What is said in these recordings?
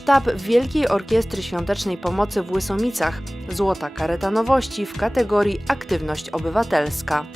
Sztab Wielkiej Orkiestry Świątecznej Pomocy w Łysomicach. Złota kareta nowości w kategorii Aktywność Obywatelska.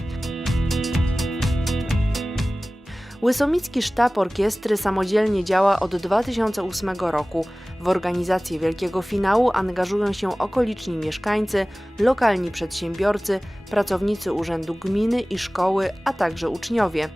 Łysomicki Sztab Orkiestry samodzielnie działa od 2008 roku. W organizację Wielkiego Finału angażują się okoliczni mieszkańcy, lokalni przedsiębiorcy, pracownicy Urzędu Gminy i Szkoły, a także uczniowie.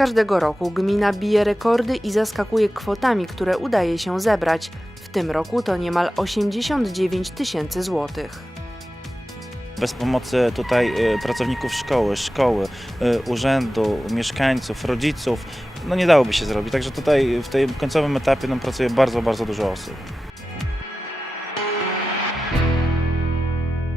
Każdego roku gmina bije rekordy i zaskakuje kwotami, które udaje się zebrać. W tym roku to niemal 89 tysięcy złotych. Bez pomocy tutaj y, pracowników szkoły, szkoły, y, urzędu, mieszkańców, rodziców, no nie dałoby się zrobić. Także tutaj w tym końcowym etapie no, pracuje bardzo, bardzo dużo osób.